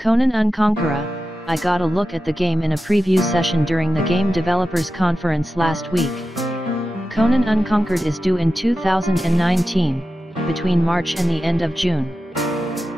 Conan Unconqueror, I got a look at the game in a preview session during the Game Developers Conference last week. Conan Unconquered is due in 2019, between March and the end of June.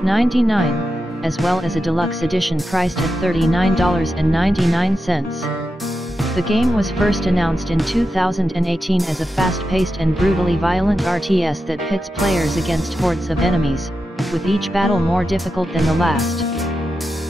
99, as well as a deluxe edition priced at $39.99. The game was first announced in 2018 as a fast-paced and brutally violent RTS that pits players against hordes of enemies, with each battle more difficult than the last.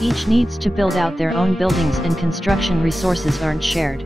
Each needs to build out their own buildings and construction resources aren't shared.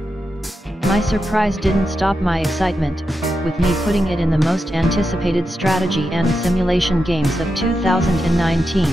My surprise didn't stop my excitement, with me putting it in the most anticipated strategy and simulation games of 2019.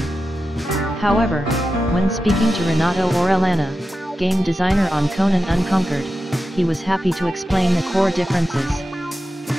However, when speaking to Renato Orellana, game designer on Conan Unconquered, he was happy to explain the core differences.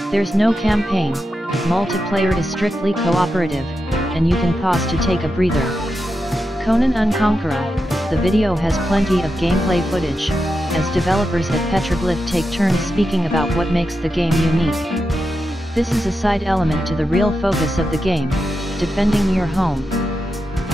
There's no campaign, multiplayer is strictly cooperative, and you can pause to take a breather. Conan Unconqueror, the video has plenty of gameplay footage, as developers at Petroglyph take turns speaking about what makes the game unique. This is a side element to the real focus of the game, defending your home.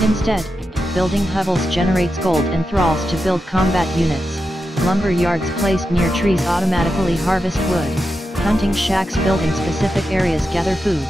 Instead, building hovels generates gold and thralls to build combat units, lumber yards placed near trees automatically harvest wood, hunting shacks built in specific areas gather food,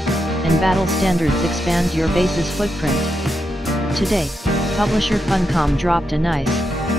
and battle standards expand your base's footprint. Today, publisher Funcom dropped a nice,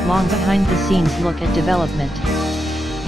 long behind-the-scenes look at development.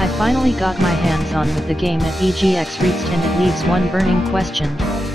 I finally got my hands on with the game at EGX Rezzed and it leaves one burning question,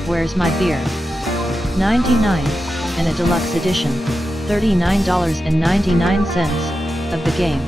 where's my beer? 99, and a deluxe edition, $39.99, of the game.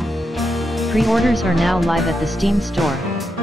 Pre-orders are now live at the Steam store,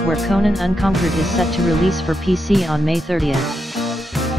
where Conan Unconquered is set to release for PC on May 30th.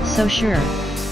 So sure,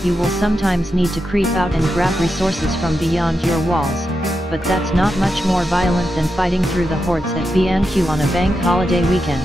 you will sometimes need to creep out and grab resources from beyond your walls, but that's not much more violent than fighting through the hordes at B&Q on a bank holiday weekend.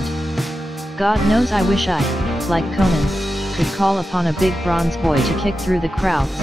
God knows I wish I, like Conan, could call upon a big bronze boy to kick through the crowds.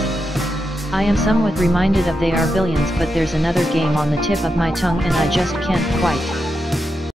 I am somewhat reminded of They Are Billions but there's another game on the tip of my tongue and I just can't quite.